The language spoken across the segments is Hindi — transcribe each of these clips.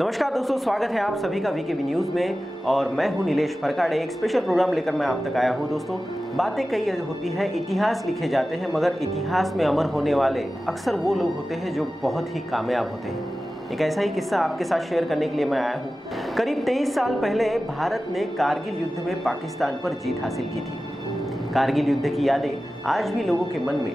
नमस्कार दोस्तों, स्वागत है आप सभी का वीके न्यूज़ में और मैं हूँ नीलेश फरकाड़े। एक स्पेशल प्रोग्राम लेकर मैं आप तक आया हूँ दोस्तों। बातें कई होती हैं, इतिहास लिखे जाते हैं, मगर इतिहास में अमर होने वाले अक्सर वो लोग होते हैं जो बहुत ही कामयाब होते हैं। एक ऐसा ही किस्सा आपके साथ शेयर करने के लिए मैं आया हूँ। करीब तेईस साल पहले भारत ने कारगिल युद्ध में पाकिस्तान पर जीत हासिल की थी। कारगिल युद्ध की यादें आज भी लोगों के मन में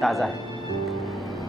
ताज़ा है।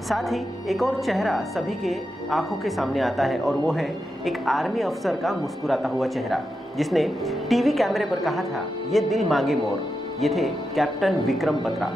साथ ही एक और चेहरा सभी के आँखों के सामने आता है और वो है एक आर्मी अफसर का मुस्कुराता हुआ चेहरा, जिसने टीवी कैमरे पर कहा था, ये दिल मांगे मोर। ये थे कैप्टन विक्रम बत्रा,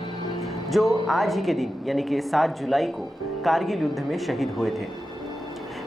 जो आज ही के दिन, यानी कि 7 जुलाई को कारगिल युद्ध में शहीद हुए थे।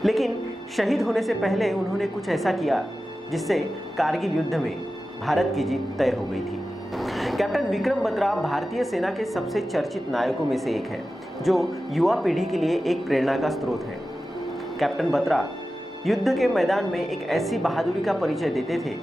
लेकिन शहीद होने से पहले उन्होंने कुछ ऐसा किया, जिससे कारगिल युद्ध में भारत की जीत तय हो गई थी। कैप्टन विक्रम बत्रा भारतीय सेना के सबसे चर्चित नायकों में से एक है, जो युवा पीढ़ी के लिए एक प्रेरणा का स्रोत है। कैप्टन बत्रा युद्ध के मैदान में एक ऐसी बहादुरी का परिचय देते थे,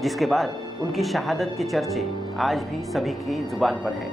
जिसके बाद उनकी शहादत के चर्चे आज भी सभी की ज़ुबान पर हैं।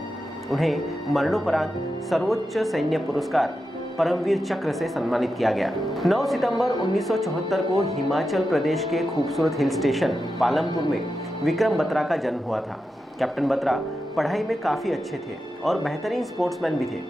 उन्हें मरणोपरांत सर्वोच्च सैन्य पुरस्कार परमवीर चक्र से सम्मानित किया गया। 9 सितंबर 1974 को हिमाचल प्रदेश के खूबसूरत हिल स्टेशन पालमपुर में विक्रम बत्रा का जन्म हुआ था। कैप्टन बत्रा पढ़ाई में काफ़ी अच्छे थे और बेहतरीन स्पोर्ट्समैन भी थे।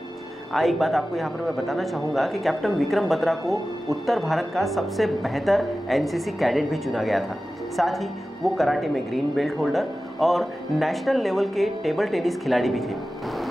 आ एक बात आपको यहाँ पर मैं बताना चाहूँगा कि कैप्टन विक्रम बत्रा को उत्तर भारत का सबसे बेहतर एनसीसी कैडेट भी चुना गया था। साथ ही वो कराटे में ग्रीन बेल्ट होल्डर और नेशनल लेवल के टेबल टेनिस खिलाड़ी भी थे।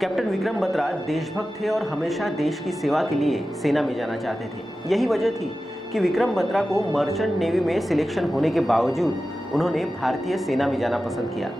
कैप्टन विक्रम बत्रा देशभक्त थे और हमेशा देश की सेवा के लिए सेना में जाना चाहते थे। यही वजह थी कि विक्रम बत्रा को मर्चेंट नेवी में सिलेक्शन होने के बावजूद उन्होंने भारतीय सेना में जाना पसंद किया।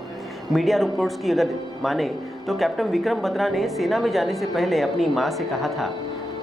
मीडिया रिपोर्ट्स की अगर माने तो कैप्टन विक्रम बत्रा ने सेना में जाने से पहले अपनी माँ से कहा था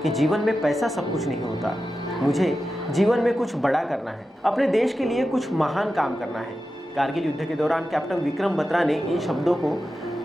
कि जीवन में पैसा सब कुछ नहीं होता। मुझे जीवन में कुछ बड़ा करना है। अपने देश के लिए कुछ महान काम करना है। कारगिल युद्ध के दौरान कैप्टन विक्रम बत्रा ने इन शब्दों को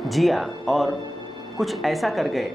जिया और कुछ ऐसा कर गए,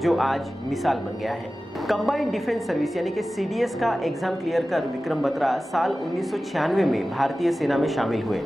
जो आज मिसाल बन गया है। कंबाइंड डिफेंस सर्विस, यानी कि सी का एग्ज़ाम क्लियर कर विक्रम बत्रा साल उन्नीस सौ छियानवे में भारतीय सेना में शामिल हुए।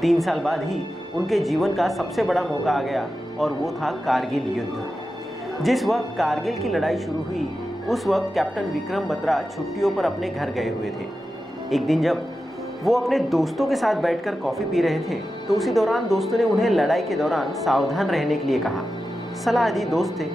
तीन साल बाद ही उनके जीवन का सबसे बड़ा मौका आ गया और वो था कारगिल युद्ध। जिस वक्त कारगिल की लड़ाई शुरू हुई, उस वक्त कैप्टन विक्रम बत्रा छुट्टियों पर अपने घर गए हुए थे। एक दिन जब वो अपने दोस्तों के साथ बैठकर कॉफ़ी पी रहे थे तो उसी दौरान दोस्तों ने उन्हें लड़ाई के दौरान सावधान रहने के लिए कहा। सलाह दी दोस्त थे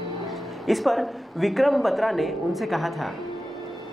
इस पर विक्रम बत्रा ने उनसे कहा था,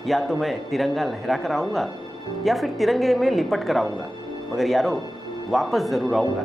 या तो मैं तिरंगा लहरा कर आऊँगा या फिर तिरंगे में लिपट कर आऊँगा। मगर यारो वापस ज़रूर आऊँगा।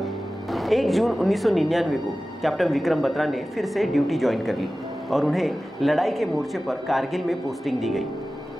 एक जून 1999 को कैप्टन विक्रम बत्रा ने फिर से ड्यूटी ज्वाइन कर ली और उन्हें लड़ाई के मोर्चे पर कारगिल में पोस्टिंग दी गई।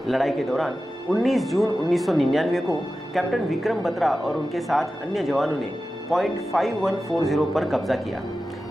लड़ाई के दौरान 19 जून 1999 को कैप्टन विक्रम बत्रा और उनके साथ अन्य जवानों ने point five one four zero पर कब्जा किया।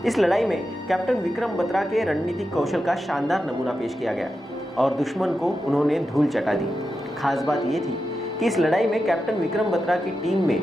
इस लड़ाई में कैप्टन विक्रम बत्रा के रणनीतिक कौशल का शानदार नमूना पेश किया गया और दुश्मन को उन्होंने धूल चटा दी। खास बात ये थी कि इस लड़ाई में कैप्टन विक्रम बत्रा की टीम में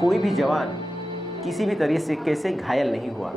कोई भी जवान किसी भी तरीके से घायल नहीं हुआ।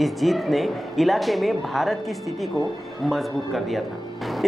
इस जीत ने इलाके में भारत की स्थिति को मज़बूत कर दिया था।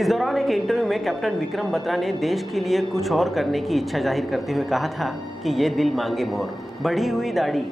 इस दौरान एक इंटरव्यू में कैप्टन विक्रम बत्रा ने देश के लिए कुछ और करने की इच्छा ज़ाहिर करते हुए कहा था कि ये दिल मांगे मोर। बढ़ी हुई दाढ़ी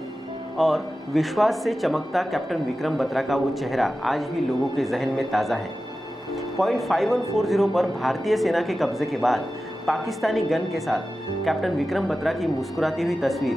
और विश्वास से चमकता कैप्टन विक्रम बत्रा का वो चेहरा आज भी लोगों के जहन में ताज़ा है। Point five one four zero पर भारतीय सेना के कब्जे के बाद पाकिस्तानी गन के साथ कैप्टन विक्रम बत्रा की मुस्कुराती हुई तस्वीर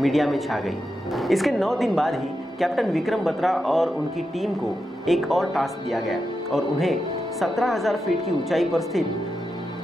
मीडिया में छा गई। इसके नौ दिन बाद ही कैप्टन विक्रम बत्रा और उनकी टीम को एक और टास्क दिया गया और उन्हें 17,000 फीट की ऊंचाई पर स्थित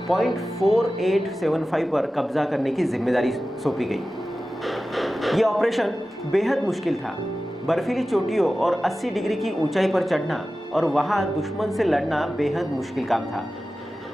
point four eight seven five पर कब्जा करने की ज़िम्मेदारी सौंपी गई। ये ऑपरेशन बेहद मुश्किल था। बर्फीली चोटियों और 80 डिग्री की ऊंचाई पर चढ़ना और वहाँ दुश्मन से लड़ना बेहद मुश्किल काम था।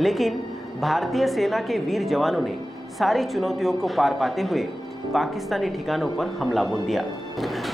लेकिन भारतीय सेना के वीर जवानों ने सारी चुनौतियों को पार पाते हुए पाकिस्तानी ठिकानों पर हमला बोल दिया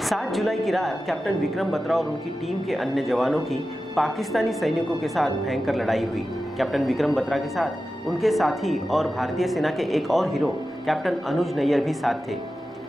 7 जुलाई की रात कैप्टन विक्रम बत्रा और उनकी टीम के अन्य जवानों की पाकिस्तानी सैनिकों के साथ भयंकर लड़ाई हुई। कैप्टन विक्रम बत्रा के साथ उनके साथी और भारतीय सेना के एक और हीरो, कैप्टन अनुज नैयर भी साथ थे।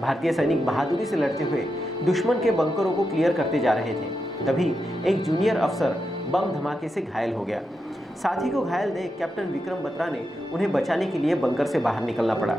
भारतीय सैनिक बहादुरी से लड़ते हुए दुश्मन के बंकरों को क्लियर करते जा रहे थे। तभी एक जूनियर अफसर बम धमाके से घायल हो गया। साथी को घायल देख कैप्टन विक्रम बत्रा ने उन्हें बचाने के लिए बंकर से बाहर निकलना पड़ा।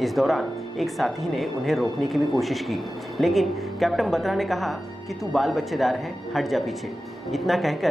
इस दौरान एक साथी ने उन्हें रोकने की भी कोशिश की। लेकिन कैप्टन बत्रा ने कहा कि तू बाल बच्चेदार है, हट जा पीछे। इतना कहकर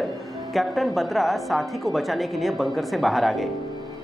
कैप्टन बत्रा साथी को बचाने के लिए बंकर से बाहर आ गए।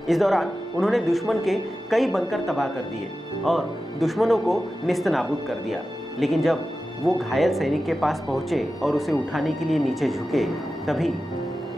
इस दौरान उन्होंने दुश्मन के कई बंकर तबाह कर दिए और दुश्मनों को निस्त नाबूद कर दिया। लेकिन जब वो घायल सैनिक के पास पहुँचे और उसे उठाने के लिए नीचे झुके, तभी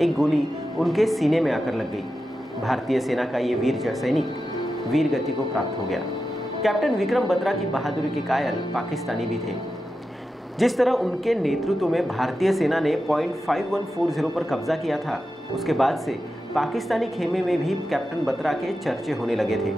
एक गोली उनके सीने में आकर लग गई। भारतीय सेना का ये वीर सैनिक वीर गति को प्राप्त हो गया। कैप्टन विक्रम बत्रा की बहादुरी के कायल पाकिस्तानी भी थे। जिस तरह उनके नेतृत्व में भारतीय सेना ने point five one four zero पर कब्जा किया था, उसके बाद से पाकिस्तानी खेमे में भी कैप्टन बत्रा के चर्चे होने लगे थे।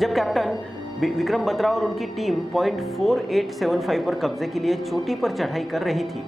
जब कैप्टन विक्रम बत्रा और उनकी team point four eight seven five पर कब्जे के लिए चोटी पर चढ़ाई कर रही थी,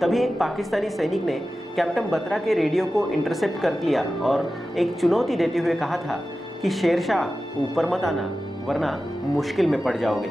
तभी एक पाकिस्तानी सैनिक ने कैप्टन बत्रा के रेडियो को इंटरसेप्ट कर लिया और एक चुनौती देते हुए कहा था कि शेरशाह ऊपर मत आना, वरना मुश्किल में पड़ जाओगे।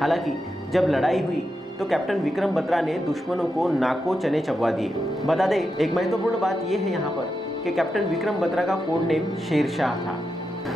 हालाँकि, जब लड़ाई हुई तो कैप्टन विक्रम बत्रा ने दुश्मनों को नाको चने चबवा दिए। बता दें, एक महत्वपूर्ण बात यह है यहाँ पर कि कैप्टन विक्रम बत्रा का कोड नेम शेरशाह था।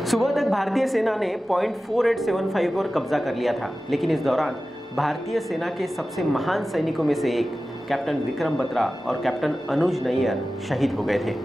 सुबह तक भारतीय सेना ने point four eight seven five पर कब्जा कर लिया था, लेकिन इस दौरान भारतीय सेना के सबसे महान सैनिकों में से एक, कैप्टन विक्रम बत्रा और कैप्टन अनुज नैयर शहीद हो गए थे।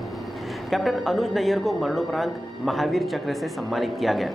कैप्टन अनुज नैयर को मरणोपरांत महावीर चक्र से सम्मानित किया गया।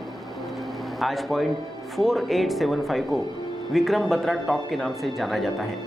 आज point four eight seven five को विक्रम बत्रा टॉप के नाम से जाना जाता है।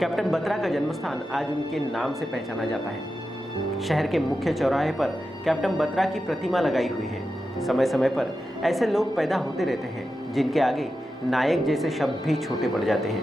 कैप्टन बत्रा का जन्मस्थान आज उनके नाम से पहचाना जाता है। शहर के मुख्य चौराहे पर कैप्टन बत्रा की प्रतिमा लगाई हुई है। समय समय पर ऐसे लोग पैदा होते रहते हैं, जिनके आगे नायक जैसे शब्द भी छोटे पड़ जाते हैं।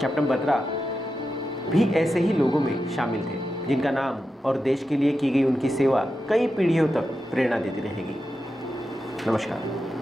कैप्टन बत्रा भी ऐसे ही लोगों में शामिल थे। जिनका नाम और देश के लिए की गई उनकी सेवा कई पीढ़ियों तक प्रेरणा देती रहेगी। नमस्कार।